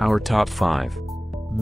Our top 5.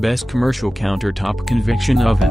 Best Commercial Countertop Convection Oven.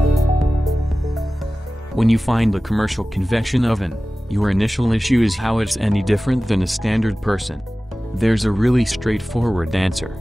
When you find a commercial convection oven, your initial issue is how it's any different than a standard person. There's a really straightforward answer.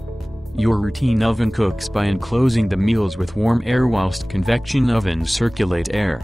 Your routine oven cooks by enclosing the meals with warm air whilst convection ovens circulate air.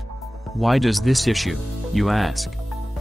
Why does this issue, you ask?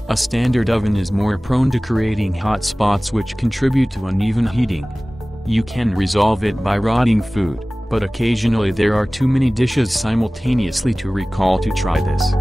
A standard oven is more prone to creating hot spots which contribute to uneven heating. You can resolve it by rotting food, but occasionally there are too many dishes simultaneously to recall to try this.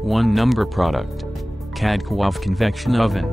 1 Number Product Cadco Convection Oven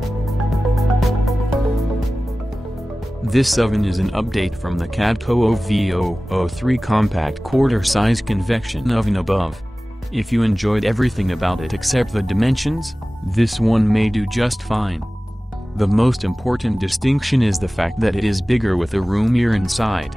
This oven is an update from the Cadco OV003 compact quarter-size convection oven above. If you enjoyed everything about it except the dimensions, this one may do just fine. The most important distinction is the fact that it is bigger with a roomier inside.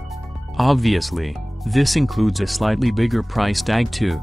Obviously, this includes a slightly bigger price tag too.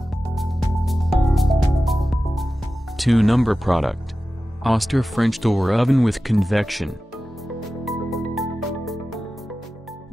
2 Number Product Oster French Door Oven with Convection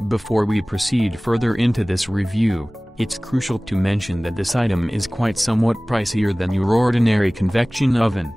Before we proceed further into this review, it's crucial to mention that this item is quite somewhat pricier than your ordinary convection oven.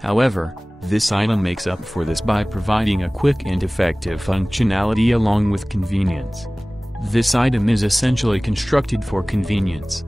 However, this item makes up for this by providing a quick and effective functionality along with convenience. This item is essentially constructed for convenience.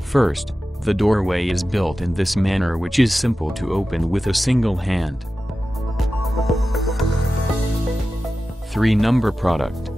First, the doorway is built in this manner which is simple to open with a single hand. 3 Number Product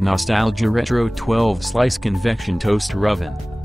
Nostalgia Retro 12 Slice Convection Toaster Oven.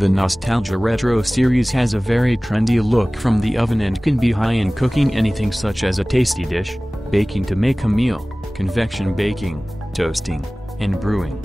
The Nostalgia Retro series has a very trendy look from the oven and can be high in cooking anything such as a tasty dish, baking to make a meal, convection baking, toasting, and brewing.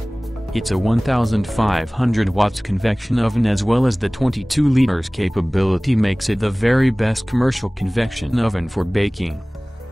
It's a 1500 watts convection oven as well as the 22 liters capability makes it the very best commercial convection oven for baking.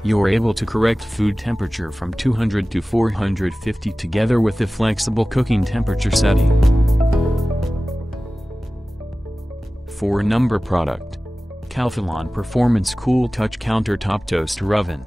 You're able to correct food temperature from 200 to 450 together with the flexible cooking temperature setting. 4 Number Product Calphalon Performance Cool Touch Countertop Toaster Oven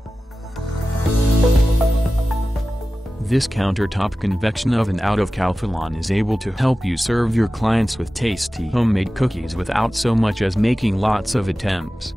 This countertop convection oven out of Calphalon is able to help you serve your clients with tasty homemade cookies without so much as making lots of attempts.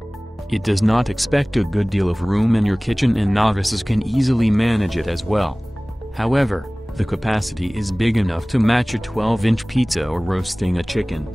It does not expect a good deal of room in your kitchen and novices can easily manage it as well. However, the capacity is big enough to match a 12-inch pizza or roasting a chicken.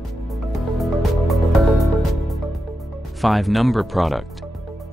5 Number Product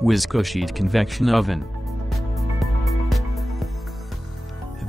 Whiz-Sheet Convection Oven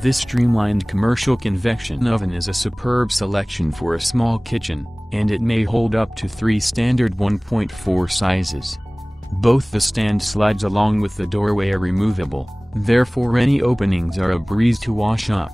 This streamlined commercial convection oven is a superb selection for a small kitchen, and it may hold up to three standard 1.4 sizes. Both the stand slides along with the doorway are removable, therefore any openings are a breeze to wash up.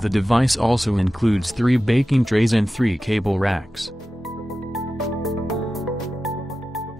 The device also includes three baking trays and three cable racks.